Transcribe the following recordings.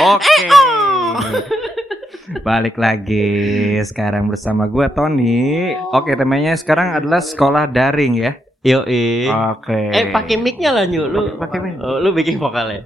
Oke. Balik lagi sekarang bersama gua Tony. Oke, temanya sekarang adalah sekolah daring ya. Yo eh. Oke. Eh pakai mic-nya lah Nyu. Lu Pakai mic. Oh, lu bikin vokalnya.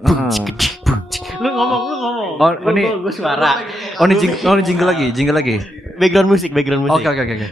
lu ngomong. Oh, ini- gua suara. Oh, ini jingle, oh, ini jingle lagi, jingle lagi. Background musik, background musik. Oke, oke, oke, oke.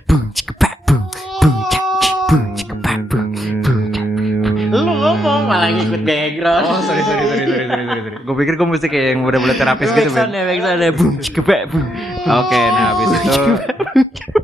Lu ngomong malah ngikut background. Oh, sorry, sorry, sorry, sorry, sorry, sorry, sorry. Gue pikir gue mesti kayak yang udah-udah terapis gitu, Ben. Backsound ya, backsound ya. Boom, cikepek, boom. Oke, nah habis itu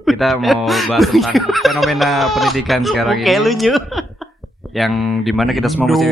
kita mau bahas tentang fenomena pendidikan sekarang Oke, lu ini Nyu. Yang di mana kita semua mesti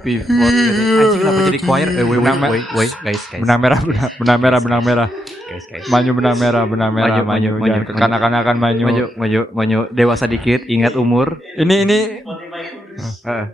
pivot gitu. Anjing kenapa jadi choir? Eh, wait, wait, wait, wait, guys, guys. Benang merah, benang, merah, benang merah. Guys, guys. Maju benang merah, benang merah, Maju, maju, maju, Jangan maju, kekanak-kanakan maju. Maju, maju, maju. Dewasa dikit, ingat umur. Ini ini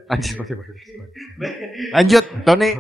anjing, lanjut, Tony.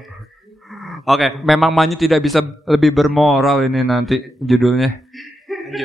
Oke, memang Manyu tidak bisa lebih bermoral ini nanti judulnya.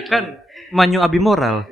kan Manyu abi moral.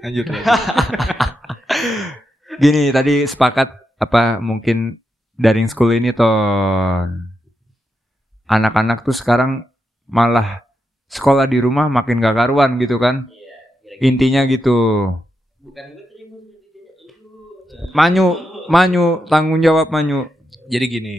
Lanjut. Gini, tadi sepakat apa mungkin daring school ini ton anak-anak tuh sekarang malah sekolah di rumah makin gak karuan gitu kan. Intinya gitu. Manyu, Manyu, tanggung jawab Manyu. Jadi gini,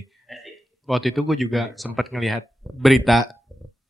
waktu itu gue juga sempat ngelihat berita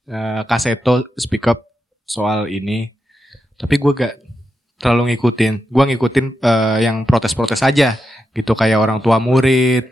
eh, Kaseto speak up soal ini, tapi gue gak terlalu ngikutin. Gue ngikutin eh, yang protes-protes aja, gitu kayak orang tua murid,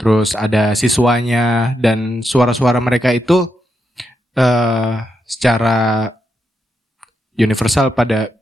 terus ada siswanya dan suara-suara mereka itu eh secara universal pada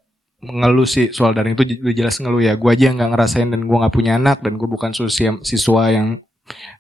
mengeluh sih soal daring itu jelas ngeluh ya. Gue aja nggak ngerasain dan gue nggak punya anak dan gue bukan siswa yang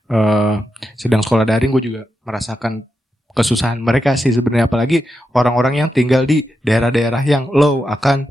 eh, sedang sekolah daring gue juga merasakan kesusahan mereka sih sebenarnya apalagi orang-orang yang tinggal di daerah-daerah yang low akan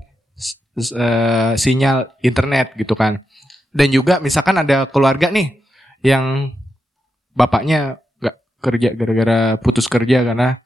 eh, sinyal internet gitu kan. Dan juga misalkan ada keluarga nih yang bapaknya nggak kerja gara-gara putus kerja karena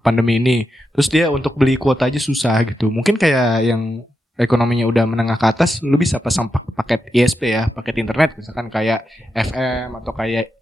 pandemi ini. Terus dia untuk beli kuota aja susah gitu. Mungkin kayak yang ekonominya udah menengah ke atas lu bisa pasang pak- paket ISP ya paket internet. Misalkan kayak FM atau kayak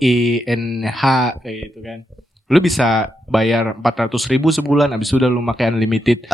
INH kayak gitu kan. Lu bisa bayar 400 ribu sebulan habis udah lu pakai unlimited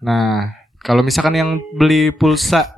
nah kalau misalkan yang beli pulsa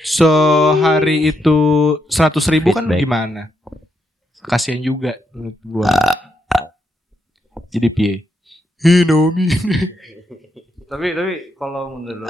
sehari itu 100 ribu kan Feedback. gimana? Kasihan juga menurut gua. Jadi piye? Hinomi Tapi tapi kalau menurut lu,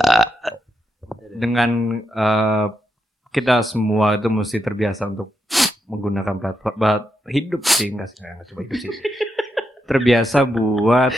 dengan eh, kita semua itu mesti terbiasa untuk menggunakan platform buat hidup sih enggak sih enggak coba hidup sih. terbiasa buat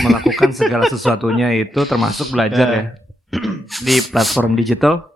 melakukan segala sesuatunya itu termasuk belajar ya di platform digital.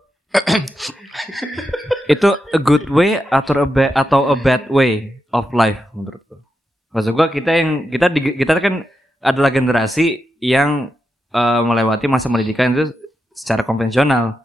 itu a good way atau a bad atau a bad way of life menurut lu? Maksud gua kita yang kita di- kita kan adalah generasi yang eh, melewati masa pendidikan itu secara konvensional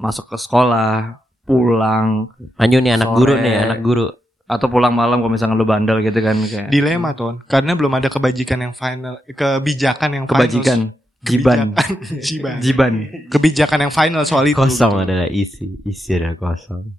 masuk ke sekolah pulang Manyu nih anak guru nih, anak guru. Atau pulang malam kalau misalnya lu bandel gitu kan kayak dilema ton. Karena belum ada kebajikan yang final kebijakan yang final. kebajikan. Jiban. Kebijakan. jiban. Jiban. Kebijakan yang final soal itu Kosong gitu. adalah isi, isi adalah kosong.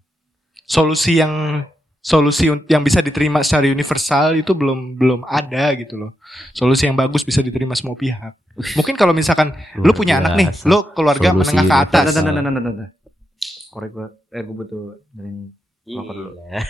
solusi yang solusi yang bisa diterima secara universal itu belum belum ada gitu loh. Solusi yang bagus bisa diterima semua pihak. Mungkin kalau misalkan lu punya anak nih lu keluarga Solusi menengah ke atas. Korek gua eh gua butuh dengerin rokok dulu. Iya,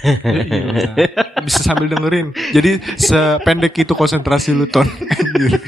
bisa sambil dengerin. Jadi sependek itu konsentrasi lu ton. Anjir.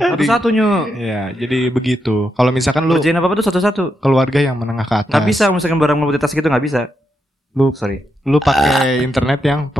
satu satunya ya jadi begitu. Kalau misalkan lu kerjain apa apa tuh satu satu keluarga yang menengah ke atas. Nggak bisa misalkan barang multitask gitu nggak bisa. Lu- sorry. lu pakai internet yang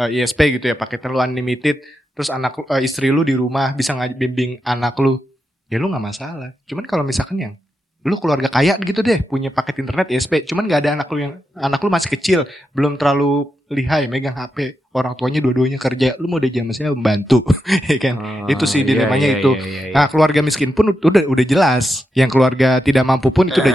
eh, ISP gitu ya pakai lu unlimited terus anak lu- eh, istri lu di rumah bisa bimbing anak lu. Ya lu nggak masalah. Cuman kalau misalkan yang lu keluarga kaya gitu deh punya paket internet ISP cuman nggak ada anak lu yang anak lu masih kecil belum terlalu lihai megang HP orang tuanya dua-duanya kerja lu mau jam saya membantu ya kan Itu sih iya, dilemanya iya, itu. iya, iya, iya. Nah, keluarga miskin pun udah udah jelas. Yang keluarga tidak mampu pun itu udah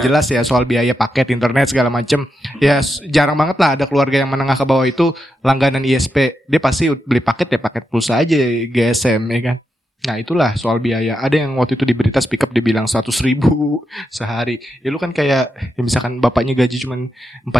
jelas ya soal biaya paket internet segala macem. Ya jarang banget lah ada keluarga yang menengah ke bawah itu langganan ISP. Dia pasti beli paket ya paket pulsa aja GSM ya kan. Nah itulah soal biaya. Ada yang waktu itu di berita speak up dibilang 100 ribu sehari. Ya lu kan kayak ya misalkan bapaknya gaji cuma 4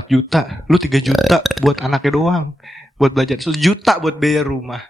juta. Lu 3 juta buat anaknya doang. Buat belajar. Sejuta buat bayar rumah.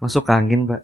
Masuk angin, Pak.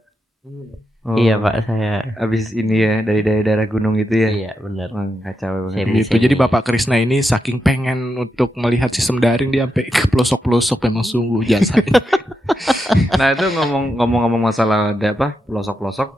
Oh, Iya pak saya. Abis ini ya dari daerah-daerah gunung itu ya. Iya benar. Wah, kacau banget. Semi. Gitu. Jadi Bapak Krisna ini saking pengen untuk melihat sistem daring dia sampai ke pelosok-pelosok memang sungguh jasa. Nah itu ngomong ngomong-ngomong masalah ada apa pelosok-pelosok.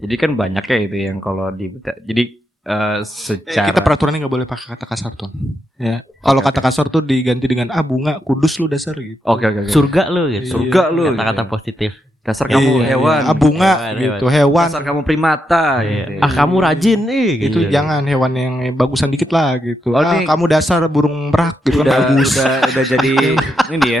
Jadi kan banyak ya itu yang kalau di jadi eh, Eh, secara kita peraturannya nggak boleh pakai kata kasar tuh. Ya. Kalau kata kasar tuh diganti dengan ah bunga kudus lu dasar gitu. Oke oke oke. Surga lu gitu. Surga lu, Kata-kata gitu. positif. Dasar kamu Iya, hewan. iya. Ah bunga Hewan, gitu, hewan. Dasar kamu primata Iya. gitu. Ah kamu rajin nih gitu. itu jangan hewan yang bagusan dikit lah gitu. Oh, ah, ini- kamu dasar burung merak gitu udah, kan bagus. udah udah jadi ini ya.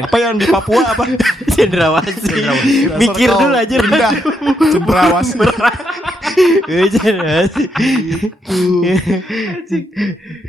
Apa yang di Papua apa? Cendrawasih. Mikir dulu aja. rendah. Cendrawasih. Cendrawasih.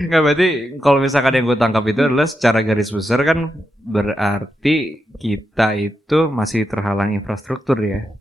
Enggak berarti kalau misalkan yang gue tangkap itu adalah secara garis besar kan berarti kita itu masih terhalang infrastruktur ya.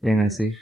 Ya nggak sih?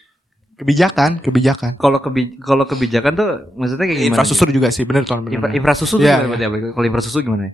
Kebijakan, kebijakan. Kalau kebi kalau kebijakan tuh maksudnya kayak gimana? Infrastruktur juga sih, bener tuh. Infra, infrastruktur Iya, gimana berarti apa? Kalau infrastruktur gimana? ya?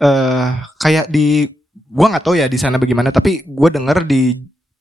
eh kayak di gua nggak tahu ya di sana bagaimana, tapi gua denger di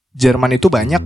Jerman itu banyak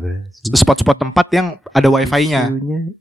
spot-spot tempat yang ada wifi-nya.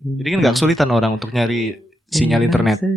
Jadi kan nggak kesulitan orang untuk nyari sinyal internet.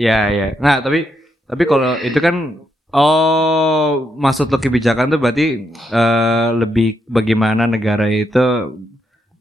Ya ya. Nah tapi tapi kalau itu kan oh maksud lo kebijakan tuh berarti eh, lebih bagaimana negara itu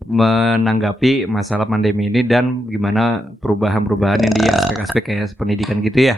menanggapi masalah pandemi ini dan gimana perubahan-perubahan yang di aspek-aspek kayak pendidikan gitu ya.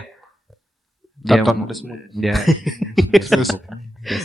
Dia, Tonton dia, dia.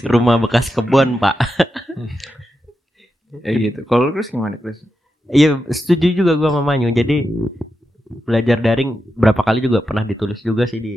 Rumah bekas kebun pak. Ya gitu. Kalau Chris gimana Chris? Iya setuju juga gua sama Manyu. Jadi belajar daring berapa kali juga pernah ditulis juga sih di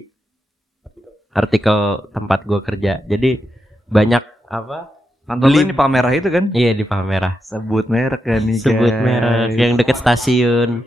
artikel tempat gua kerja. Jadi banyak apa? Kantor Beli- ini Palmerah itu kan? Iya di Palmerah. Sebut merek kan nih Sebut guys. merek yang deket stasiun.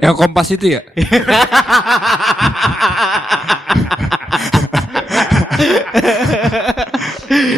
Yang kompas itu ya?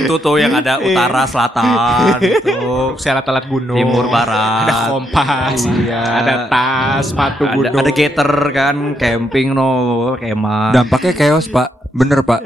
itu tuh yang ada utara selatan gitu. Saya alat-alat gunung. Timur barat. Ada kompas. Iya. Ada tas, sepatu ada, gunung. ada gator kan, camping no, kemah. Dampaknya chaos pak, bener pak.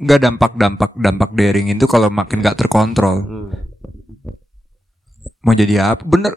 Nggak dampak dampak dampak daring itu kalau makin nggak terkontrol. Hmm. Mau jadi apa? Bener.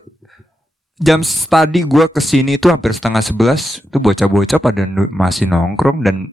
Jam tadi gua ke sini tuh hampir setengah sebelas tuh bocah-bocah pada masih nongkrong dan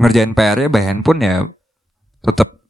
ngerjain PR-nya by handphone ya tetap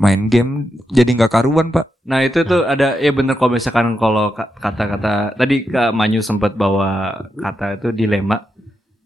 main game jadi nggak karuan pak. Nah itu tuh ada ya bener kalau misalkan kalau ka- kata-kata tadi Kak Manyu sempat bawa kata itu dilema.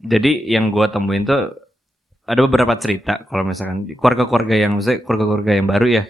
Jadi yang gua temuin tuh ada beberapa cerita kalau misalkan keluarga-keluarga yang misalnya keluarga-keluarga yang baru ya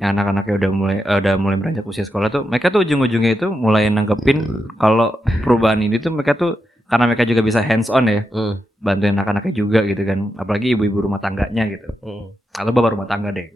yang anak-anaknya udah mulai eh, udah mulai beranjak usia sekolah tuh mereka tuh ujung-ujungnya itu mulai nanggepin kalau perubahan ini tuh mereka tuh karena mereka juga bisa hands on ya Hmm. bantuin anak-anaknya juga gitu kan apalagi ibu-ibu rumah tangganya gitu Hmm. atau bapak rumah tangga deh.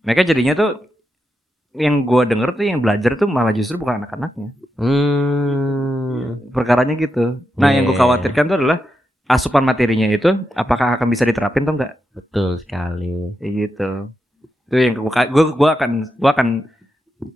Mereka jadinya tuh yang gua denger tuh yang belajar tuh malah justru bukan anak-anaknya. Hmm. Perkaranya gitu. Nah, yang gua Yeah. khawatirkan tuh adalah asupan materinya itu apakah akan bisa diterapin atau enggak? Betul sekali. Kayak gitu. Itu yang gua gua, gua akan gua akan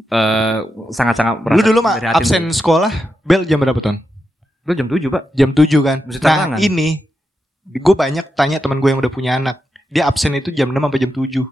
eh, sangat-sangat Lu merasa dulu mah absen tuh. sekolah bel jam berapa ton? Lu jam 7, Pak. Jam 7 kan. Mesti Nah tangan. ini gue banyak tanya teman gue yang udah punya anak. Dia absen itu jam 6 sampai jam 7.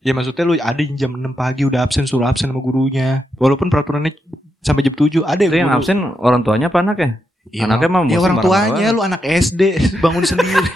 Ya maksudnya lu ada yang jam 6 pagi udah absen suruh absen sama gurunya. Walaupun peraturannya sampai jam 7 ada Itu yang guru- absen orang tuanya apa anaknya? Iya, anaknya mah ya mesti orang tuanya lu anak SD bangun sendiri.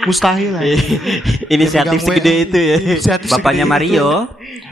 Mustahil lah. Inisiatif segede itu ya. Inisiatif Bapaknya. Mario.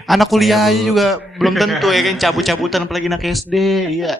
Anak kuliah aja juga belum tentu ya kan cabut-cabutan apalagi anak SD. Iya.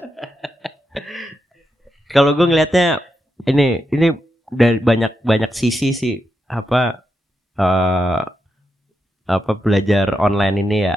Kalau gue ngelihatnya ini ini dari banyak banyak sisi sih apa eh apa belajar online ini ya.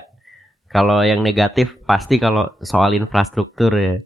Kalau yang negatif pasti kalau soal infrastruktur ya.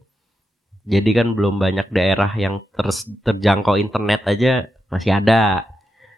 Jadi kan belum banyak daerah yang ter- terjangkau internet aja masih ada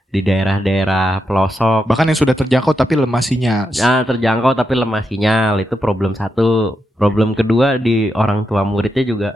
di daerah-daerah pelosok. Bahkan yang sudah terjangkau tapi lemah sinyal. Nah, terjangkau tapi lemah sinyal itu problem satu. Problem kedua di orang tua muridnya juga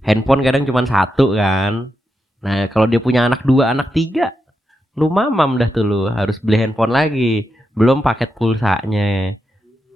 handphone kadang cuma satu kan. Nah, kalau dia punya anak dua, anak tiga, lu mamam dah tuh lu harus beli handphone lagi. belum paket pulsanya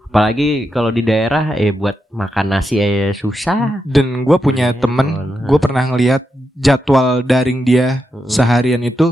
apalagi kalau di daerah eh buat makan nasi aja susah Dan gue punya Handphone, temen, ah. gue pernah ngeliat jadwal daring dia Mm. seharian itu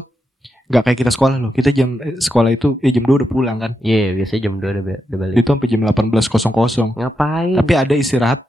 nggak kayak kita sekolah loh. Kita jam eh, sekolah itu eh jam 2 udah pulang kan. iya biasanya jam 2 udah, udah balik Itu sampai jam 18.00. ngapain Tapi ada istirahat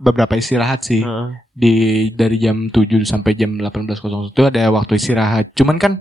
beberapa istirahat sih. Heeh. Di dari jam 7 sampai jam 18.00 itu ada waktu istirahat. Cuman kan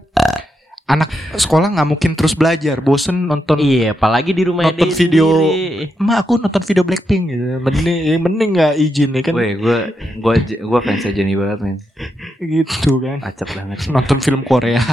anak sekolah nggak mungkin terus belajar, bosen nonton iya apalagi di rumah Nonton video. sendiri. Ma aku nonton video Blackpink gitu. Mending mending nggak izin ya kan Weh, gue gue gue fans Jenny banget men. gitu kan. Acap banget. sih. Nonton film Korea.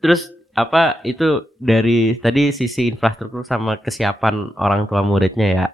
Terus apa itu dari tadi sisi infrastruktur sama kesiapan orang tua muridnya ya.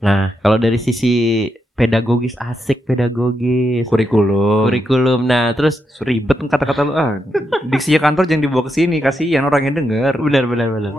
Nah, kalau dari sisi pedagogis asik pedagogis Kurikulum. kurikulum. Nah, terus Ribet kata-kata lu ah. Diksinya kantor jangan dibawa ke sini, kasihan orang yang denger. benar benar benar.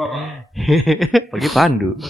Pagi pandu.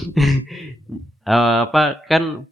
Eh, apa kan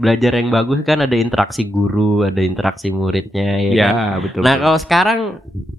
belajar yang bagus kan ada interaksi guru, ada interaksi muridnya ya. kan? Ya, betul. Nah, betul. kalau sekarang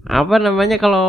apa namanya kalau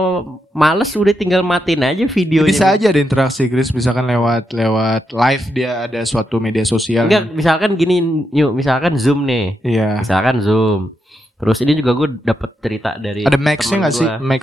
males udah tinggal matiin aja videonya. Bisa aja ada interaksi Chris misalkan lewat lewat live dia ada suatu media sosial. Enggak, misalkan gini, yuk, misalkan Zoom nih. Iya. Misalkan Zoom. Terus ini juga gue dapet cerita dari Ada Max-nya nggak sih? Max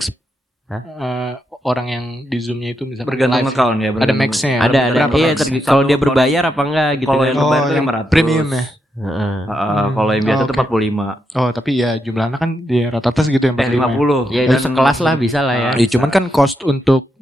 Hah? eh, orang yang di Zoom-nya itu misalkan bergantung live. account ya. Ada Max-nya ya? Ada ada Berapa iya kalau dia kalau- berbayar apa enggak gitu Kalau kan. yang Oh, berbayar tuh yang 500. premium ya? Heeh. Heeh, kalau yang biasa Oh, tuh oke. 45. Oh tapi ya jumlah anak kan dia rata-rata segitu yang Eh 50. Ya itu sekelas lah bisa lah ya. Ya, cuman kan cost untuk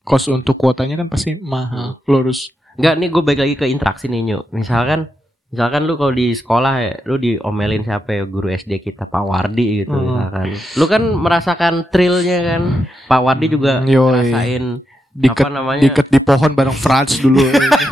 cost untuk kuotanya kan pasti mahal. Lo harus Enggak nih gue balik lagi ke interaksi nih Nyuk. Misalkan misalkan lu kalau di sekolah ya, lu diomelin siapa ya guru SD kita Pak Wardi gitu Hmm. misalkan. Lu kan merasakan thrillnya kan. Pak Wardi juga Hmm, yoi. ngerasain diket apa namanya? diket di pohon bareng Franz dulu.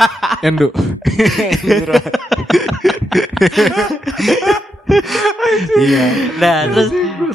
Endo. Iya. Nah, terus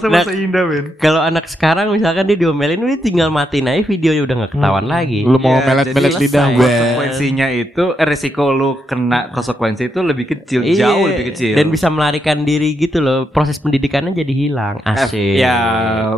nah, indah men. kalau anak sekarang misalkan dia diomelin udah tinggal matiin aja videonya udah nggak ketahuan lagi. Lu mau Ya, melet-melet lidah gue. Konsekuensinya itu eh, resiko lu kena konsekuensi itu lebih kecil, Iya, jauh lebih kecil. Dan bisa melarikan diri gitu loh. Proses pendidikannya jadi hilang. Asik. ya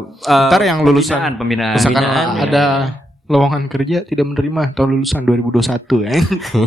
eh, Ntar yang lulusan pembinaan, pembinaan. misalkan Pembinaan, ya. Lowongan kerja tidak menerima tahun lulusan 2021 ya.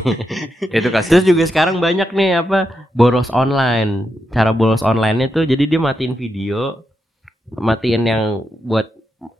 itu kasih Terus juga sekarang banyak nih apa boros online. Cara boros online itu jadi dia matiin video, matiin yang buat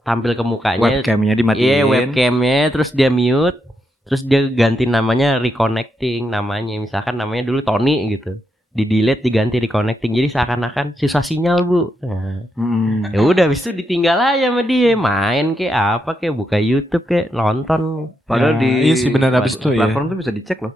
tampil ke mukanya. webcamnya dimatiin. Iya webcamnya, terus dia mute, terus dia ganti namanya reconnecting namanya. Misalkan namanya dulu Tony gitu, di delete diganti reconnecting. Jadi seakan-akan susah sinyal bu. Nah, Mm. ya udah, habis itu ditinggal aja sama dia, main kayak apa kayak buka YouTube kayak nonton. Padahal Nah, di iya sih benar habis itu ya. platform tuh bisa dicek loh.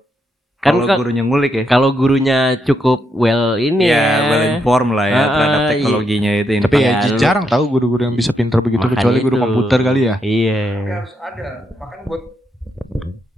Kan Kalau ka- gurunya ngulik ya. Kalau gurunya cukup well ini ya, well inform lah ya Ah, terhadap iya. teknologinya itu. Tapi ya Ya, jarang tahu guru-guru yang bisa pinter begitu Makanya kecuali guru itu. komputer kali ya. Iya. harus ada makanya buat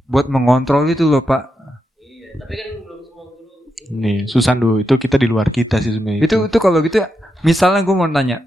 buat mengontrol itu loh pak Tapi kan. Nih, Susandu itu kita di luar kita sih sebenarnya. itu itu kalau gitu ya misalnya gue mau tanya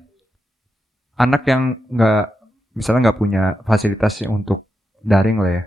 anak yang nggak misalnya nggak punya fasilitas untuk daring lah ya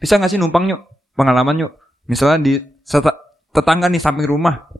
bisa nggak sih numpang yuk pengalaman yuk misalnya di tetangga nih samping rumah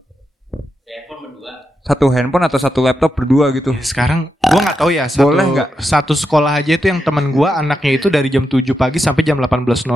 satu handphone atau satu laptop berdua gitu. Ya, sekarang gua nggak tahu ya satu, Boleh nggak? satu sekolah aja itu yang teman gua anaknya itu dari jam 7 pagi sampai jam 18.00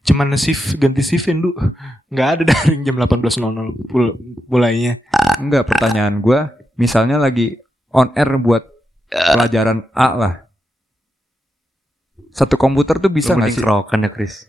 cuman shift ganti shift du. Nggak ada daring jam 18.00 pul- mulainya. Enggak pertanyaan gue misalnya lagi on air buat pelajaran A lah. Satu komputer tuh bisa nggak sih? kerokan ya Chris?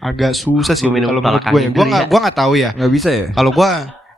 agak susah sih Gua kalau menurut gue ya. Gua dulu nggak ya. gua nggak tahu ya. Nggak bisa ya? Kalau gua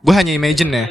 gua hanya imagine ya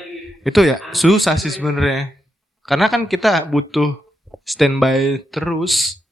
itu ya susah sih sebenarnya. Karena kan kita butuh standby terus.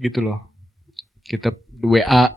Gitu loh. Kita WA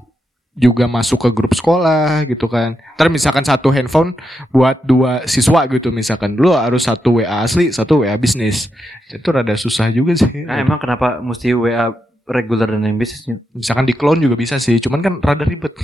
juga masuk ke grup sekolah gitu kan. Ntar misalkan satu handphone buat dua siswa gitu misalkan. Lu harus satu WA asli satu WA bisnis. Itu rada susah juga sih. Nah, emang kenapa mesti WA reguler dan yang bisnisnya? misalkan di clone juga bisa sih cuman kan rada ribet.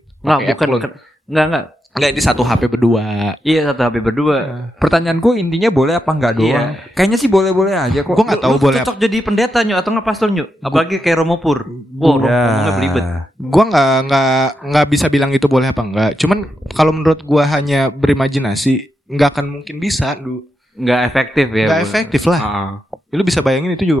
Enggak, Pakai bukan. Enggak, enggak. Enggak ini satu HP berdua Iya, satu HP berdua. pertanyaan gue intinya boleh apa enggak doang Iya. kayaknya sih boleh boleh aja kok Gua nggak tahu Lu boleh cocok jadi pendeta nyu atau nggak pastor nyu? Apalagi kayak Romo Pur. Wah, Romo ngomongnya belibet. gua nggak nggak nggak bisa bilang itu boleh apa enggak cuman kalau menurut gua hanya berimajinasi nggak akan mungkin bisa du nggak efektif ya. Nggak efektif lah. Ah. Ya, Lu bisa bayangin itu juga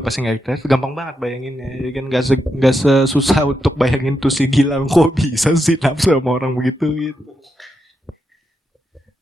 pasti nggak efektif. Gampang banget bayanginnya. Ya kan nggak se- nggak sesusah untuk bayangin tuh si Gilang kok bisa sih nafsu sama orang begitu gitu.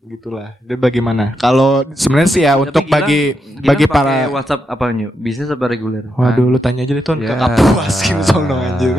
Gitulah. Dia bagaimana? Kalau sebenarnya sih ya Tapi untuk Gilang- bagi Gilang bagi para WhatsApp apa nyu? Bisnis apa reguler? Waduh, lu tanya aja deh tuh Ya. ke kapuaskin sono anjir.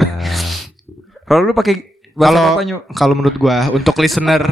Kalau lu pakai Kalau apa Nyu? kalau menurut gua untuk listener,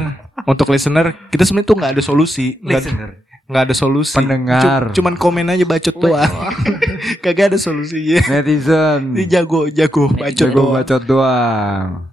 untuk listener kita sebenarnya tuh nggak ada solusi, nggak Listener. nggak ada solusi. Pendengar. Cu- cuman komen aja bacot doang. Kagak ada solusinya. Netizen. Ini jago, jago bacot Jago doang. bacot doang.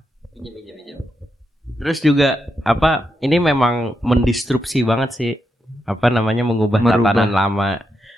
Terus juga apa? Ini memang mendistrupsi banget sih. Apa namanya mengubah Merubah. tatanan lama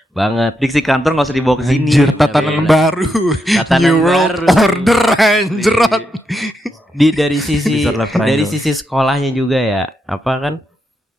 banget. Diksi kantor nggak usah dibawa ke sini. Anjir, tatanan Bener. baru. Tatanan New World baru. Order anjrot. Di dari sisi dari sisi sekolahnya juga ya. Apa kan?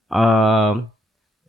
em,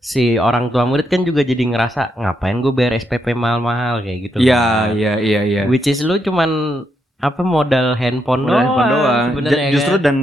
si orang tua murid kan juga jadi ngerasa ngapain gue bayar SPP mahal-mahal kayak gitu. Iya, kan. iya, iya, iya. Which is lu cuman apa modal handphone Modal doang, handphone doang. sebenarnya Ja- Justru kan. dan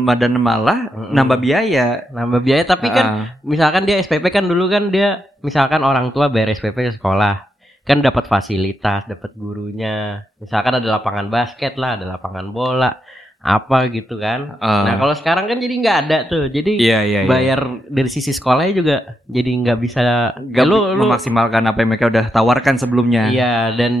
dan malah nambah biaya. nambah biaya tapi kan Ah. misalkan dia SPP kan dulu kan dia misalkan orang tua bayar SPP ke sekolah kan dapat fasilitas dapat gurunya misalkan ada lapangan basket lah ada lapangan bola apa gitu kan Ah. nah kalau sekarang kan jadi nggak ada tuh jadi Iya, iya, iya. bayar dari sisi sekolahnya juga jadi nggak bisa Gak ya lu, lu memaksimalkan apa yang mereka udah tawarkan sebelumnya. iya dan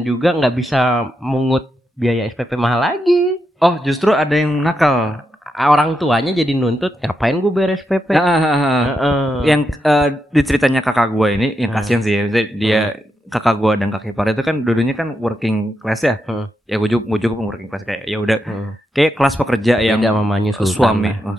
juga nggak bisa mengut biaya SPP mahal lagi Oh, justru ada yang nakal. orang tuanya jadi nuntut ngapain gue bayar SPP Nah, ah, ah, ah. Heeh. yang eh, di ceritanya kakak gue ini yang kasihan sih ya dia kakak gue dan kakak ipar itu kan dulunya kan working class ya Heeh. ya gue juga gue juga working class kayak ya udah Heeh. kayak kelas pekerja yang Beda mamanya Sultan suami lah. Oh,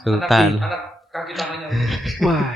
Sultan wah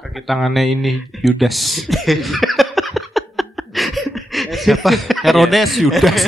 Kaki tangannya ini Yudas. Siapa? Herodes Yudas.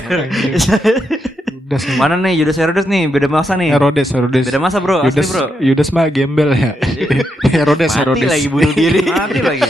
Yudas. mana nih Yudas Herodes nih beda masa nih Herodes, Herodes. beda masa bro asli Yudas, bro Yudas mah gembel ya. Herodes, mati Herodes. lagi bunuh diri mati lagi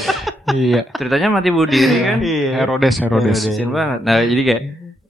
Iya. ceritanya mati bunuh diri kan Herodes, Herodes. Kasian banget. Nah, jadi kayak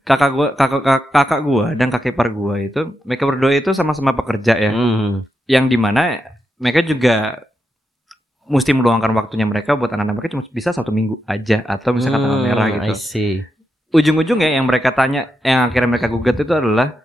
kakak gua, kakak kakak, gua dan kakek ipar gua itu mereka berdua itu sama-sama pekerja ya. Hmm. Yang di mana mereka juga mesti meluangkan waktunya mereka buat anak-anak mereka cuma bisa satu minggu aja atau tanggal Hmm, merah I gitu. see. Ujung-ujungnya yang mereka tanya, yang akhirnya mereka gugat itu adalah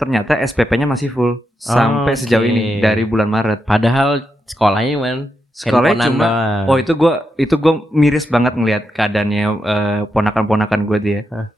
ternyata SPP-nya masih full sampai Oke. sejauh ini dari bulan Maret. Padahal sekolahnya cuman Sekolahnya cuma. Oh itu gua itu gua miris banget ngelihat keadaannya eh, ponakan-ponakan gue dia. Hah.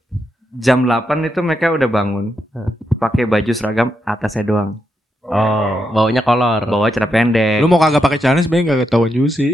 Jam 8 itu mereka udah bangun. Hah. Pakai baju seragam atasnya doang. Oh, baunya kolor. Bawa celana pendek. Lu mau kagak pakai celana sebenarnya kagak ketahuan juga sih.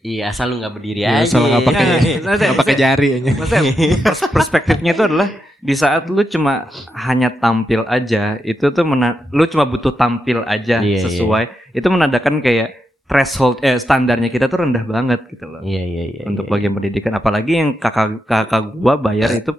Iya, asal lu nggak berdiri Ya, aja. asal nggak pakai nggak pakai jari aja. Maksudnya pers- perspektifnya itu adalah di saat lu cuma hanya tampil aja, itu tuh mena- lu cuma butuh tampil aja Iya, sesuai. Itu menandakan kayak threshold eh standarnya kita tuh rendah banget gitu loh. Iya, iya, iya. untuk iya. bagian pendidikan apalagi yang kakak kakak gua bayar itu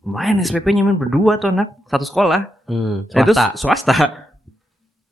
lumayan SPP-nya men berdua tuh anak satu sekolah Hmm, Nah, itu swasta.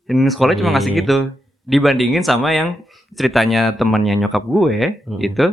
Ini sekolah cuma ngasih iya. gitu dibandingin sama yang ceritanya temannya nyokap gue Mm-mm. itu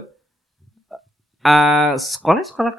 eh sekolah sekolah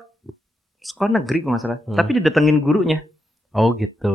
sekolah negeri kalau nggak salah Hmm. tapi didatengin gurunya Oh, gitu.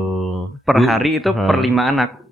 per hari itu per Hmm. lima anak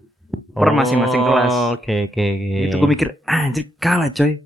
per Oh, masing-masing kelas Oke, oke, oke. itu gue mikir "Ah, anjir kalah coy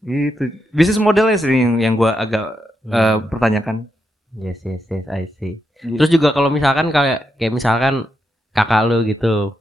gitu bisnis modelnya sih yang, yang gue agak eh, pertanyakan Yes, yes, yes, I see. Gitu. Terus juga kalau misalkan kayak kayak misalkan kakak lu gitu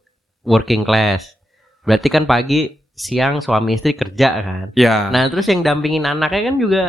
working class. Berarti kan pagi, siang suami istri kerja kan. ya Nah, terus yang dampingin anaknya kan juga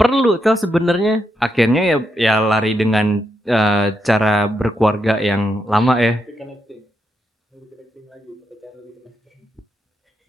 perlu tuh sebenarnya. akhirnya ya ya lari dengan eh, cara berkeluarga yang lama ya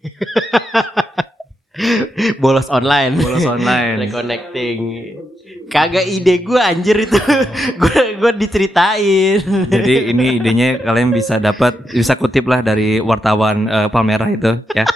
Bolos online. bolos online Reconnecting. Kagak ide gue anjir itu. Gue gue diceritain. jadi ini idenya kalian bisa dapat bisa kutip lah dari wartawan eh, Palmerah itu ya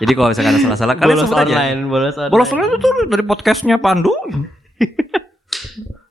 jadi kalau misalkan ada salah-salah kalian bolos sebut aja online, bolos online. bolos online itu dari podcastnya Pandu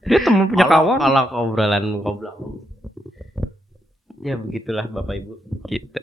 dia temen punya kawan Kalau obrolan goblok. Ya begitulah Bapak Ibu. gitu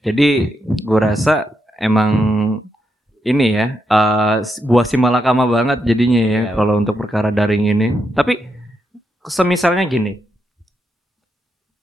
jadi gue rasa emang ini ya eh, buah si malakama banget jadinya ya Ya. kalau untuk perkara daring ini tapi semisalnya gini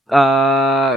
eh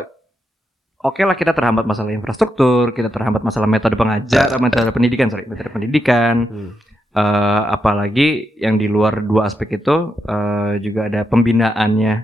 oke lah kita terhambat masalah infrastruktur, kita terhambat masalah metode pengajar, metode pendidikan, sorry, metode pendidikan. Hmm. Eh, apalagi yang di luar dua aspek itu eh, juga ada pembinaannya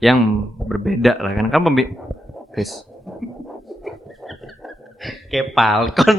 yang berbeda lah kan kan pembi Chris Kayak Falcon.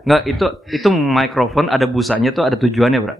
nggak itu itu mikrofon ada busanya tuh ada tujuannya bro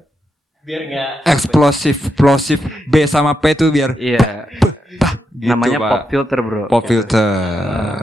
Biar nggak Eksplosif, plosif B sama P tuh biar iya tah, gitu, namanya Pak. pop filter bro Pop filter.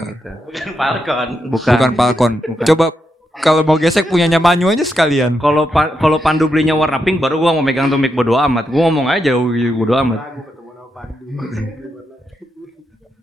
Gitu. bukan Falcon. bukan, Bukan Falcon. Coba kalau mau gesek punyanya Manyu aja sekalian. kalau pa- kalau Pandu belinya warna pink baru gua mau megang tuh mic bodo amat gua ngomong aja bodo amat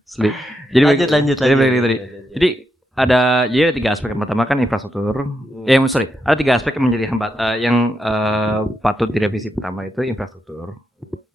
Sleep. Jadi Lanjut, balik- lanjut, jadi lanjut. tadi. Jadi ada jadi ada tiga aspek yang pertama kan infrastruktur. Eh sorry, ada tiga aspek yang menjadi hambat eh, yang eh, patut direvisi pertama itu infrastruktur.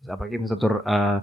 Apalagi infrastruktur eh,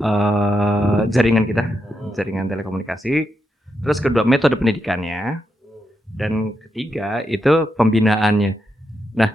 eh, jaringan kita, jaringan telekomunikasi. Terus kedua metode pendidikannya. Dan ketiga itu pembinaannya. Nah,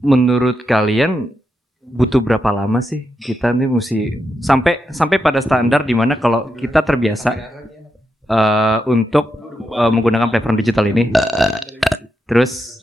menurut kalian butuh berapa lama sih kita nih mesti sampai sampai pada standar di mana kalau kita terbiasa eh, untuk eh, menggunakan platform digital ini, terus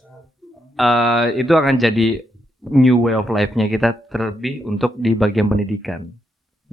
eh, itu akan jadi new way of life-nya kita terlebih untuk di bagian pendidikan.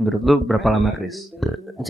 Menurut lu berapa lama, Chris?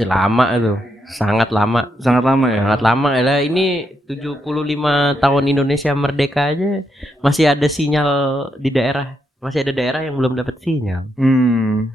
Lama itu. Sangat lama. Sangat lama ya. Sangat lama ya. Ini 75 tahun Indonesia merdeka aja masih ada sinyal di daerah. Masih ada daerah yang belum dapat sinyal. Hmm.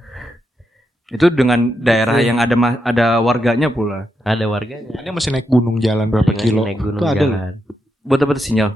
Itu dengan daerah yang ada ma- ada warganya pula. Ada warganya. Ini masih naik gunung jalan berapa Masih kilo? naik gunung Itu ada loh. jalan. Buat dapat sinyal.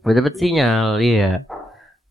Buat dapat sinyal, iya.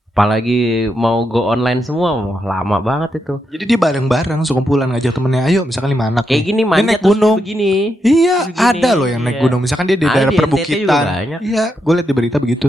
Apalagi mau go online semua, wah lama banget itu. Jadi dia bareng-bareng sekumpulan ngajak temennya ayo misalkan lima anak. Kayak nih. gini Dia manjat naik terus gunung. begini. Iya, Terus ada loh yang naik iya. gunung. Misalkan dia di Ada daerah di NTT juga perbukitan. banyak. Iya, gue liat di berita begitu.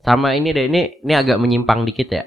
Sama ini deh, ini ini agak menyimpang dikit ya.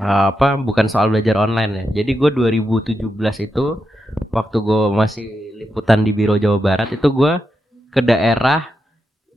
Eh, apa bukan soal belajar online ya. Jadi gue 2017 itu waktu gue masih liputan di Biro Jawa Barat itu gue ke daerah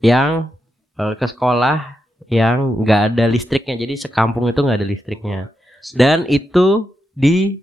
yang eh, ke sekolah yang nggak ada listriknya. Jadi sekampung itu nggak ada listriknya. Dan itu di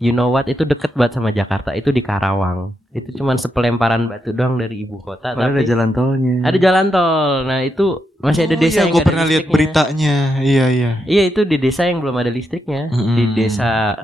you know what itu deket banget sama Jakarta. Itu di Karawang. Itu cuman sepelemparan batu doang dari ibu kota. Padahal ada tapi jalan tolnya. ada jalan tol. Nah itu masih ada Oh desa iya, yang gue ada pernah lihat beritanya. Iya, iya. Iya itu di desa yang belum ada listriknya. Di Mm-mm. desa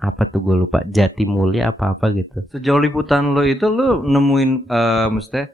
apa tuh gue lupa Jatimulya apa apa gitu. Sejauh liputan lo itu lo nemuin eh maksudnya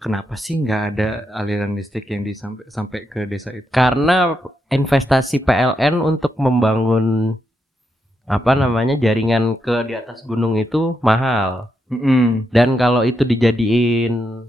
kenapa sih nggak ada aliran listrik yang di sampai sampai ke desa itu? Karena investasi PLN untuk membangun apa namanya jaringan ke di atas gunung itu mahal. Mm-mm. Dan kalau itu dijadiin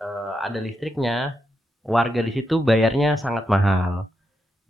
eh, ada listriknya, warga di situ bayarnya sangat mahal.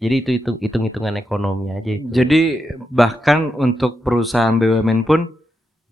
Jadi itu hitung hitung hitungan ekonomi aja itu. Jadi bahkan untuk perusahaan BUMN pun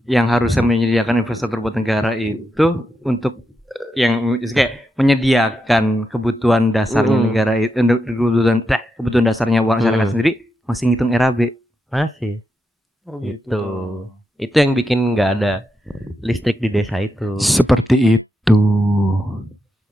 yang harusnya menyediakan infrastruktur buat negara itu untuk yang kayak menyediakan kebutuhan dasarnya Mm. negara itu untuk kebutuhan eh, kebutuhan dasarnya masyarakat Mm. sendiri masih ngitung RAB. Masih. Oh, Itu. Itu yang bikin nggak ada listrik di desa itu. Seperti itu.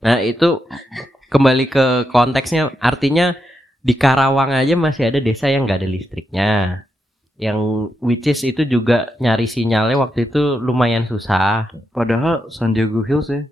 Nah, itu kembali ke konteksnya artinya di Karawang aja masih ada desa yang nggak ada listriknya. Yang which is itu juga nyari sinyalnya waktu itu lumayan susah. Padahal San Diego Hills ya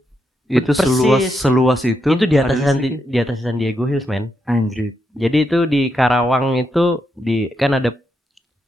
itu Persis. seluas seluas itu. Itu, di atas San, di atas San Diego Hills, man. Anjir. Jadi itu di Karawang itu di kan ada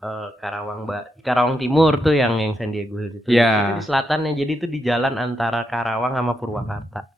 eh, Karawang Mbak, Karawang Timur tuh yang yang San Diego Hills itu. Iya. Itu di selatannya. Jadi itu di jalan antara Karawang sama Purwakarta.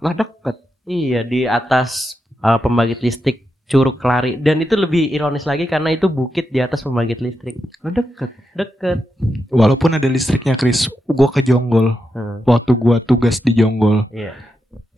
Lah deket. Iya, di atas eh, pembangkit listrik Curug Lari dan itu lebih ironis lagi karena itu bukit di atas pembangkit listrik. Lah deket. Deket. Walaupun ada listriknya, Chris, gue ke Jonggol. Hmm, Waktu gue tugas di Jonggol, iya.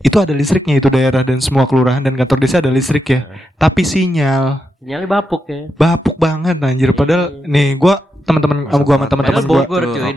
itu ada listriknya itu daerah dan semua kelurahan dan kantor desa ada listrik ya. Tapi sinyal Sinyalnya bapuk ya. bapuk banget anjir. Padahal nih gue teman-teman sama gue sama teman-teman.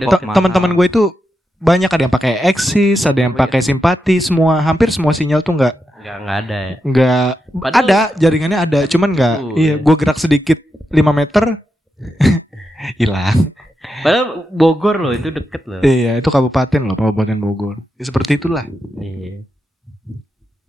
Te- teman-teman gue itu banyak ada yang pakai eksis, ada yang pakai simpati, semua hampir semua sinyal tuh nggak Enggak enggak ada ya. nggak Padahal- ada jaringannya ada, cuman nggak. Uh, iya, ya. gue gerak sedikit 5 meter hilang. Padahal Bogor loh itu deket loh. Iya, itu kabupaten loh, kabupaten Bogor. Ya, seperti itulah. Iya.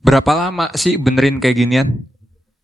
Berapa lama sih benerin kayak ginian?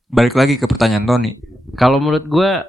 Balik lagi ke pertanyaan Tony. Kalau menurut gua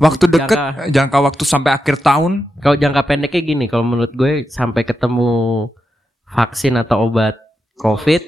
Waktu deket, Jangka- jangka waktu sampai akhir tahun. Kalau jangka pendeknya gini, kalau menurut gue sampai ketemu vaksin atau obat COVID,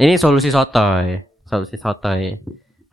ini solusi sotoy, solusi sotoy.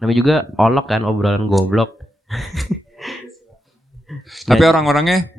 Namanya juga olok kan obrolan goblok. Tapi orang-orangnya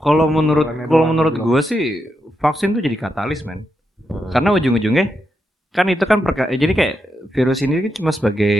Kalau menurut kalau menurut gue sih vaksin tuh jadi katalis men. Karena ujung-ujungnya kan itu kan perka- jadi kayak virus ini kan cuma sebagai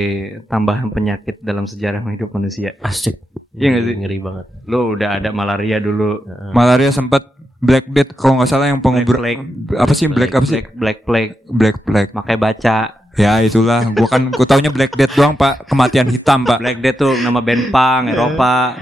tambahan penyakit dalam sejarah hidup manusia. Asik. Iya nggak sih? Ngeri banget. Lo udah ada malaria dulu. malaria sempat Black Death kalau nggak salah yang pengubur Black apa sih Black, apa sih Black Plague. Black Plague Makanya baca ya itulah gua kan gua taunya Black Death doang pak kematian hitam pak Black Death tuh nama band punk Eropa.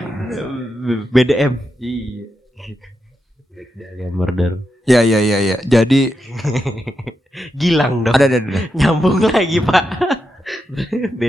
BDM. Iya. Dahlia Murder. Ya ya ya ya jadi Gilang dong. ada ada, ada. Nyambung lagi pak.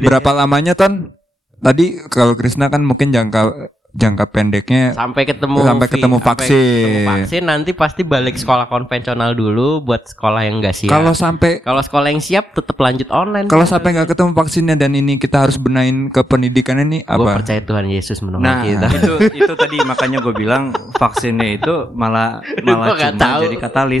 Berapa lamanya ton tadi kalau Krisna kan mungkin jangka jangka pendeknya sampai ketemu Sampai ketemu sampai vaksin. ketemu vaksin nanti pasti balik sekolah konvensional dulu buat sekolah yang enggak siap. kalau sampai Kalau sekolah yang siap tetap lanjut online. kalau sampai nggak ketemu vaksinnya dan ini kita harus benain ke pendidikan ini gue apa percaya Tuhan Yesus menolong Nah, kita. itu itu tadi makanya gue bilang vaksinnya itu malah malah cuma tahu. jadi katalis.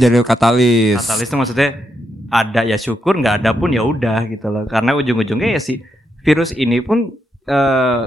jadi katalis Katalis itu maksudnya ada ya syukur, nggak ada pun ya udah gitu loh. Karena ujung-ujungnya ya si virus ini pun eh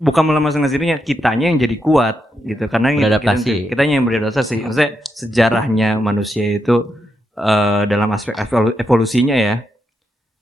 bukan melemah dengan sendirinya, kitanya yang jadi kuat gitu. Karena yang Beradaptasi. kita, kitanya yang beradaptasi. Maksudnya sejarahnya manusia itu eh dalam aspek evolu- evolusinya ya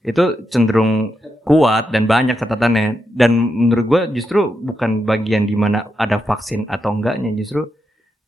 itu cenderung kuat dan banyak catatannya dan menurut gua justru bukan bagian di mana ada vaksin atau enggaknya justru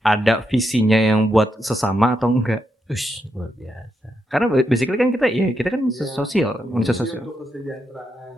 ada visinya yang buat sesama atau enggak Ush, luar biasa. karena basically kan kita ya kita kan sosial manusia sosial Untuk kesejahteraan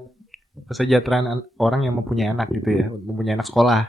kesejahteraan an- orang yang mempunyai anak gitu ya, mempunyai anak sekolah,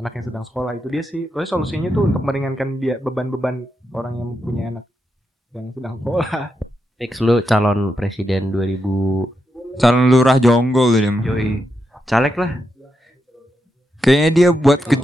anak yang sedang sekolah itu dia sih. Pokoknya solusinya tuh untuk meringankan dia beban-beban orang yang mempunyai anak yang sedang sekolah. Fix lu calon presiden 2000 calon lurah jonggol dia yoi caleg lah kayaknya dia buat ke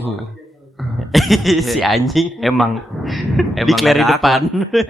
si anjing emang emang di ada depan.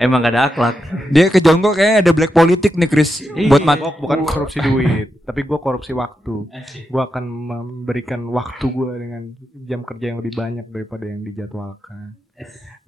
emang gak ada akhlak dia ke jonggol kayaknya ada black politik nih Chris buat mat Gua bukan korupsi duit, tapi gua korupsi waktu. Gua akan memberikan waktu gua dengan jam kerja yang lebih banyak daripada yang dijadwalkan.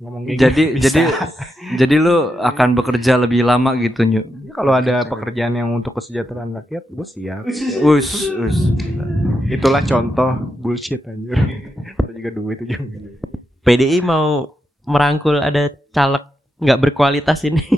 Ngomong kayak jadi gitu jadi bisa. jadi lu akan bekerja lebih lama gitu nyu Ya, kalau ada pekerjaan yang untuk kesejahteraan rakyat, gue siap. us us Itulah contoh bullshit anjir. Terus juga duit ujung PDI mau merangkul ada caleg nggak berkualitas ini.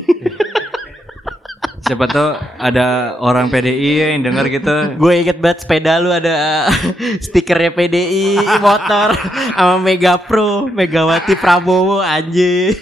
siapa tuh ada orang PDI yang dengar gitu Gue inget banget sepeda lu ada stikernya PDI motor sama Mega Pro, Megawati Prabowo anjing.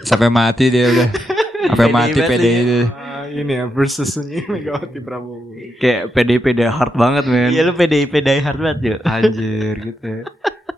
sampai mati dia udah sampai PDI mati PDI. Ah, ini ya versus ini Megawati Prabowo. kayak PDI PDI hard banget men Iya lu PDI PDI hard banget yuk. anjir gitu ya.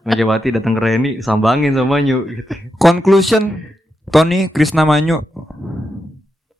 Megawati datang ke Reni sambangin sama Nyu gitu conclusion Tony Krisna Manyu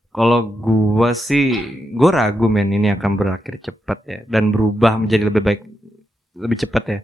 Kalau gua sih, gua ragu men ini akan berakhir cepat ya dan berubah menjadi lebih baik, lebih cepat ya.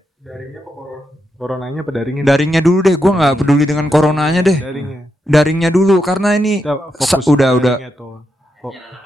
Coronanya apa daringnya? daringnya dulu deh gua nggak peduli dengan coronanya deh daringnya. daringnya dulu karena ini udah udah daringnya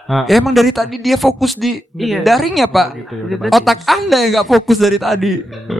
Nah, Ya, emang dari tadi dia fokus di Iya. daringnya pak gitu ya, udah bagus. otak anda yang nggak fokus dari tadi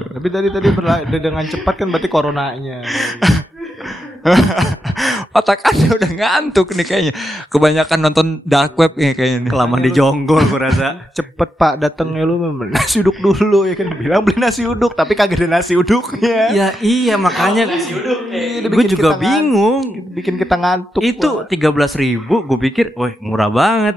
Tapi tadi tadi berla- dengan cepat kan berarti coronanya. otak anda udah ngantuk nih kayaknya kebanyakan nonton dark web nih kayaknya nih Kelamaan di jonggol gua rasa. Cepet pak datangnya lu nasi uduk dulu ya kan bilang beli nasi uduk tapi kagak ada nasi uduknya. Ya iya makanya Ini gue bikin juga kita bingung. ngantuk, bikin kita ngantuk. Itu tiga belas ribu, gue pikir, wah murah banget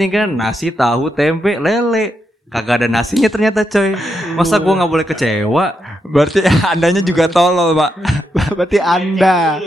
nih kan, nasi, tahu, tempe, lele. Kagak ada nasinya ternyata coy. Masa gua nggak boleh kecewa? berarti andanya juga tolol pak berarti anda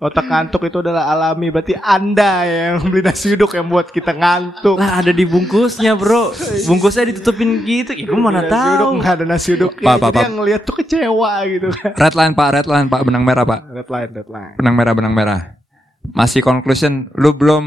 otak ngantuk itu adalah alami berarti anda yang beli nasi uduk yang buat kita ngantuk. Lah ada di bungkusnya bro. Bungkusnya ditutupin gitu. Ya gue mana nasi uduk tahu. nggak ada nasi uduk. Pak, Pak, Jadi Pak. yang ngeliat tuh kecewa gitu kan. red line pak red line pak benang merah pak Red line, red line. benang merah benang merah masih conclusion lu belum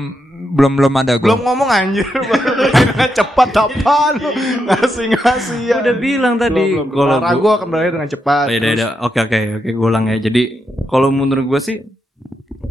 belum belum ada Belum gua ngomong anjir, dengan cepat apa lu ngasih ngasih ya. Udah bilang tadi. Belum, belum. Kalau Ragu gua- akan berakhir dengan cepat. Oh, iya, iya, iya. Oke oke oke gue ulang ya. Jadi kalau menurut gue sih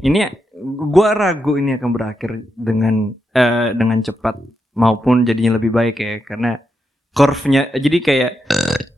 ini gue ragu ini akan berakhir dengan eh, dengan cepat maupun jadinya lebih baik ya karena curve-nya jadi kayak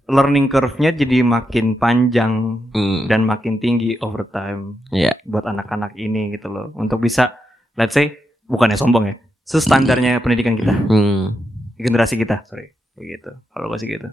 learning curve-nya jadi makin panjang Hmm, dan makin tinggi over time Iya. buat anak-anak ini gitu loh untuk bisa let's say bukannya sombong ya? Sestandarnya pendidikan kita. Hmm. generasi kita sorry. Kayak gitu. Kalau gue sih gitu.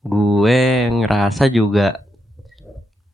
Gue ngerasa juga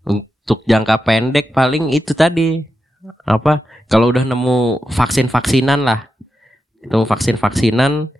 untuk jangka pendek paling itu tadi. Apa? Kalau udah nemu vaksin vaksinan lah. Itu vaksin vaksinan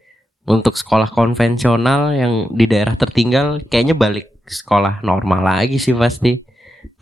untuk sekolah konvensional yang di daerah tertinggal kayaknya balik sekolah normal lagi sih pasti.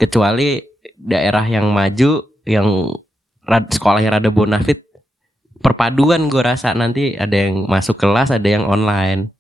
Kecuali daerah yang maju yang rad, sekolah yang rada bonafit perpaduan gue rasa. Nanti ada yang masuk kelas ada yang online.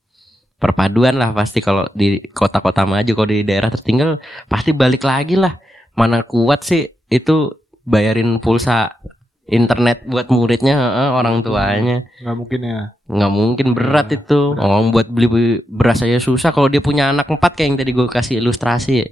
Perpaduan lah pasti kalau di kota-kota maju kalau di daerah tertinggal pasti balik lagi lah. Mana kuat sih itu bayarin pulsa internet buat muridnya heeh, orang tuanya. Nggak mungkin ya? Nggak mungkin berat itu. orang buat beli beras aja susah. Kalau dia punya anak empat kayak yang tadi gue kasih ilustrasi.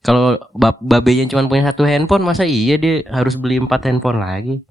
Kalau bab babenya cuma punya satu handphone masa iya dia harus beli empat handphone lagi?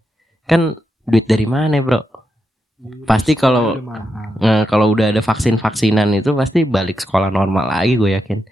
Kan duit dari mana bro? Pasti kalau. Nah, kalau udah ada vaksin vaksinan itu pasti balik sekolah normal lagi gue yakin.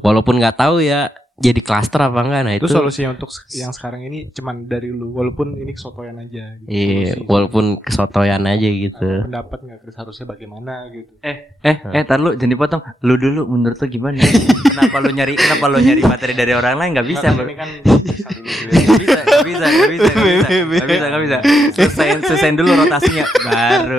Walaupun nggak tahu ya jadi klaster apa enggak nah itu, itu. solusinya untuk yang sekarang ini cuman dari lu walaupun ini kesotoyan aja gitu. Iya, Solusi. walaupun kesotoyan aja gitu. pendapat nggak Chris harusnya bagaimana gitu eh eh eh tar lu jangan dipotong lu dulu menurut lu gimana kenapa lu nyari kenapa lu nyari materi dari orang lain nggak bisa Nggak, bro ini kan bisa gitu. Gak bisa, gak bisa, gak bisa, gak bisa, gak bisa, gak bisa. Selesaiin, selesaiin dulu rotasinya, baru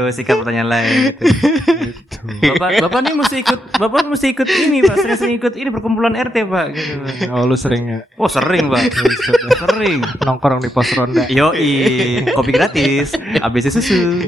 sikat pertanyaan lain. Gitu. Bapak, bapak nih mesti ikut, bapak mesti ikut ini pak, sering-sering ikut ini perkumpulan RT pak. Gitu. oh lu sering ya Oh sering pak, sering. nongkrong di pos ronda Yoi, kopi gratis, ABC susu.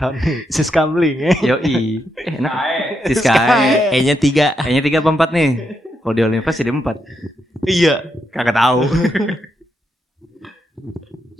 tahun nih sis ya Yoi, eh, enak. Siskae. E-nya tiga. E-nya tiga apa empat nih? Kalau di Olympus jadi empat. Iya. Kagak tahu.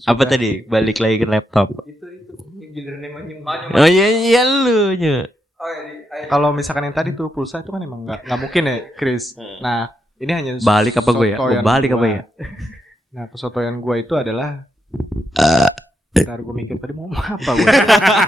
Apa tadi? Balik lagi ke laptop. Oh iya iya lu nya. kalau misalkan yang tadi tuh pulsa itu kan emang nggak nggak mungkin ya Chris nah ini hanya Balik apa gue ya? Oh, balik apa gua. ya? nah kesotoyan gue itu adalah Eh. Ntar gue mikir tadi mau ngomong apa gue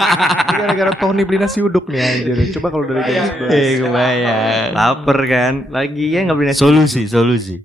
Gara-gara Tony beli nasi uduk nih anjir Coba kalau dari jam 11 Eh kebayang. Laper kan? Lagi ya nggak beli nasi. Solusi, solusi.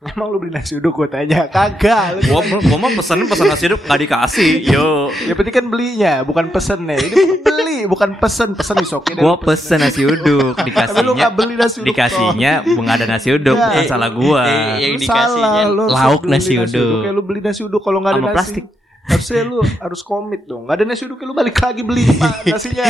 Emang lu beli nasi uduk? Gue tanya. Kagak lu Gua, gua mah pesen pesen nasi uduk nggak dikasih. Yo, Ya penting kan belinya Bukan pesen nih Ini beli Bukan pesen. Pesen is oke deh, gua lu pesen nasi uduk, Tapi lu dikasihnya gak beli nasi uduk dikasihnya nggak ada nasi uduk, Ya. bukan salah gua. Eh, yang dikasihnya salah, lauk nasi uduk. Kayak lu beli nasi uduk Kalau gak ada Sama nasi. plastik. Harusnya lu harus komit dong. Gak ada nasi uduk ya lu balik lagi beli pak nasinya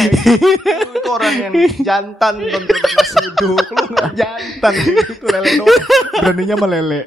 Lu itu orang yang jantan terhadap nasi uduk. Lu gak jantan. Itu lele doang. Beraninya sama lele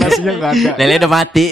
Nasinya gak ada. Lele udah mati.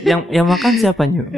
Yang yang makan siapa nyu?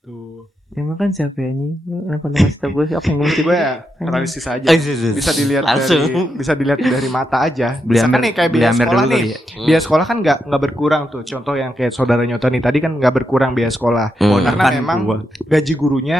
Tuh. Yang makan siapa ya nyu? Kenapa lu kasih tau gue apa yang ngutip? gue ya analisis aja Eh, bisa dilihat Langsung. dari bisa dilihat dari mata aja Beli misalkan Amer- nih kayak biaya sekolah dulu nih ya? biaya sekolah kan nggak nggak berkurang tuh contoh yang kayak saudara Nyoto nih tadi kan nggak berkurang biaya sekolah Hmm. karena Kan memang gua. gaji gurunya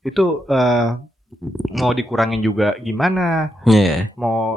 itu eh, mau dikurangin juga gimana Iya. mau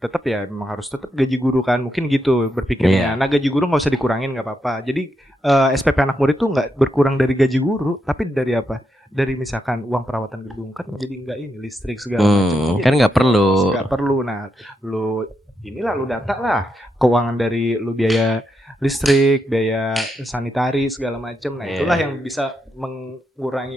tetap ya memang harus tetap gaji guru kan mungkin gitu berpikirnya. Iya. Nah gaji guru nggak usah dikurangin nggak apa-apa. Jadi eh, SPP anak murid tuh nggak berkurang dari gaji guru, tapi dari apa? Dari misalkan uang perawatan gedung kan jadi nggak ini listrik segala Hmm, macam. kan nggak perlu. Nggak perlu. Nah lu inilah lu data lah keuangan dari lu biaya listrik, biaya sanitari segala macam. Nah Iya. itulah yang bisa mengurangi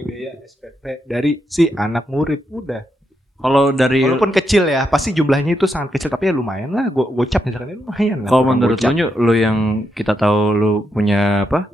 biaya SPP dari si anak murid. Udah. Kalau dari Walaupun kecil ya, pasti jumlahnya itu sangat kecil tapi ya lumayan lah. Go gocap misalkan ya lumayan lah. kalau menurut gocap. lu lu yang kita tahu lu punya apa?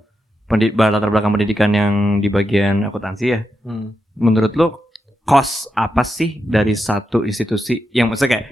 Pendid latar belakang pendidikan yang di bagian akuntansi ya. Hmm. menurut lo cost apa sih dari satu institusi yang maksudnya kayak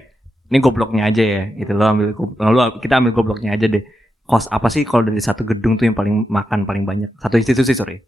ini gobloknya aja ya gitu lo ambil lo kita ambil gobloknya aja deh cost apa sih kalau dari satu gedung tuh yang paling makan paling banyak satu institusi sorry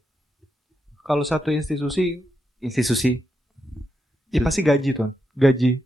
Kalau satu institusi, institusi ya pasti gaji tuh, gaji,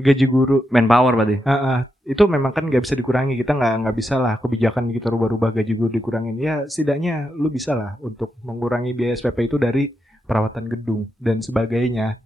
gaji guru. manpower berarti Ah, ah. itu memang kan nggak bisa dikurangi. Kita nggak nggak bisa lah kebijakan kita rubah-rubah gaji guru dikurangin. Ya setidaknya lu bisa lah untuk mengurangi biaya SPP itu dari perawatan gedung dan sebagainya.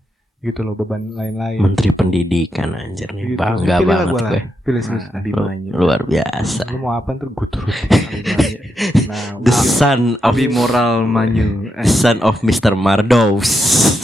Gitu loh beban lain-lain. Menteri Pendidikan anjir nih. Gitu. Bangga Pilih lah banget gue. Pilih serius. Nah, Lu-. Luar biasa. Lu mau apa ntar gue turut. nah, The son of Abi moral manyu son of Mr. Mardos.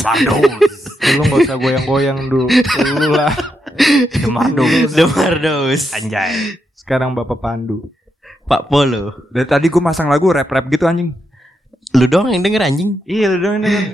Mardos Lu gak usah goyang-goyang dulu. Lu lah. Demardus. Demardus. Anjay. Sekarang Bapak Pandu. Pak Polo. Dari tadi gue masang lagu rap-rap gitu anjing. Lu doang yang denger anjing. Iya lu dong denger.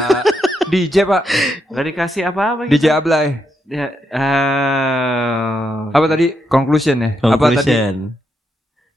DJ pak, Gak dikasih apa-apa gitu. DJ Ablay. Ya, eh, Apa tadi? Conclusion ya? Apa tadi? Conclusion.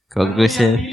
Conclusion.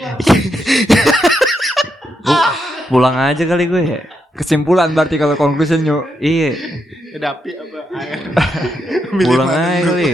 pulang aja kali gue ya. Kesimpulan berarti kalau conclusion yuk. Iya, Dapi apa air? pulang aja kali.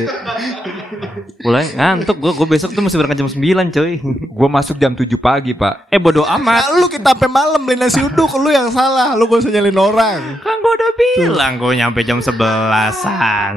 Pulang ngantuk gue, gue besok tuh mesti berangkat jam 9 coy. Gue masuk jam 7 pagi pak. Eh bodo amat. Nah, lu kita sampai malam beli nasi uduk, lu yang salah. Lu gak usah nyalin orang. Kan gue udah bilang gue nyampe jam 11-an.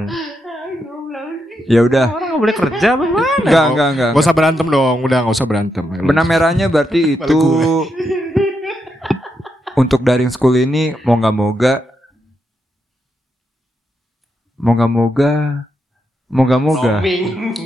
Ya udah. Orang gak boleh kerja apa gimana? Enggak enggak enggak. Gak usah berantem dong, udah gak usah berantem. Benang merahnya berarti itu untuk daring school ini moga-moga moga-moga moga-moga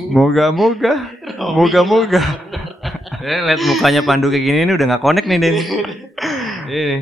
moga-moga moga-moga Eh, lihat mukanya Pandu kayak gini ini udah gak connect nih Den. Ini.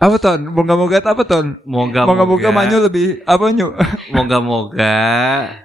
apa ton moga-moga apa ton Moga moga-moga manyu lebih apa nyu Moga-moga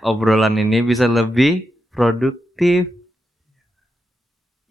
obrolan ini bisa lebih produktif.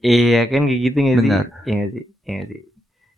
Iya kan kayak gitu gak sih? Benar. Iya gak sih? Iya gak sih?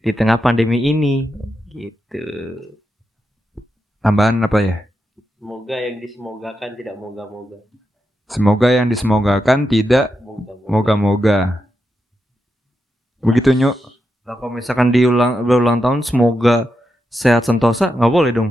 Di tengah pandemi ini gitu. tambahan apa ya Semoga yang disemogakan tidak moga-moga. semoga yang disemogakan tidak Moga-moga. begitu nyu Nah, kalau misalkan diulang berulang tahun semoga sehat sentosa nggak boleh dong.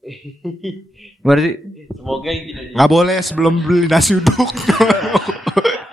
Berarti Semoga yang tidak Gak boleh sebelum beli nasi uduk.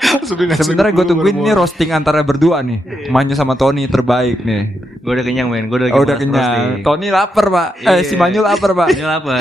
Sebenarnya gue tungguin ini boleh. roasting antara berdua nih Manyu sama Tony terbaik nih gue udah kenyang men, gue udah, oh, udah kenyang Tony lapar pak eh si Iya. Manyu lapar pak Ini lapar.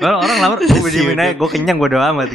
Orang orang lapar, gue diemin aja, gue kenyang gue udah amat.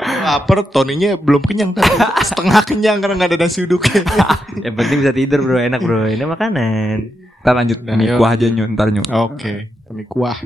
Laper, Toninya belum kenyang tadi. Setengah kenyang karena gak ada nasi uduknya. Yang penting bisa tidur bro, enak bro. Ini makanan. Ntar lanjut Nah, mie kuah aja nyu ntar nyu Oke, kami kuah.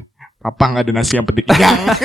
Papa nggak ada nasi yang penting kenyang.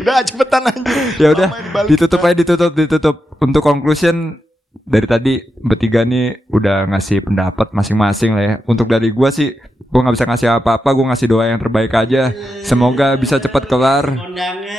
Udah cepetan aja. ya udah ditutup aja ditutup ditutup. Untuk conclusion dari tadi bertiga nih udah ngasih pendapat masing-masing lah ya. Untuk dari gua sih gua nggak bisa ngasih apa-apa gua ngasih doa yang terbaik aja. Semoga bisa cepat kelar.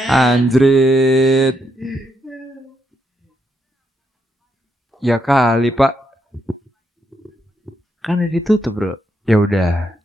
Anjrit. Ya kali pak. Kan udah ditutup bro. ya udah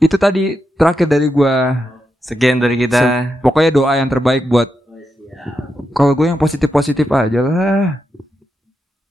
itu tadi terakhir dari gua Sekian dari kita. pokoknya doa yang terbaik buat kalau gue yang positif positif aja lah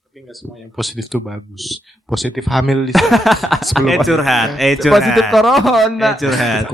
Tapi nggak semua yang positif tuh bagus. Positif hamil di sebelum Eh curhat, eh curhat. positif corona Eh curhat.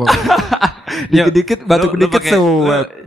dikit-dikit batuk Lu- dikit lu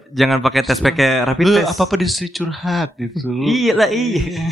Jangan pakai tes pakai rapid Lu test. apa apa disuruh curhat gitu. Iya lah iya.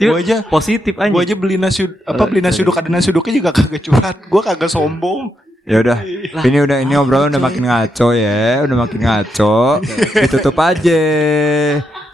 Gua aja- positif aja. Gua aja beli nasi apa beli nasi uduk ada nasi uduknya juga kagak curhat. Gua kagak sombong. Ya udah ini udah ini obrolan udah makin ngaco ya udah makin ngaco. Ditutup aja.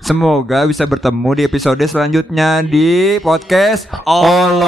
Semoga bisa bertemu di episode selanjutnya di podcast Olo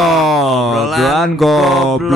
Obrolan Goblok.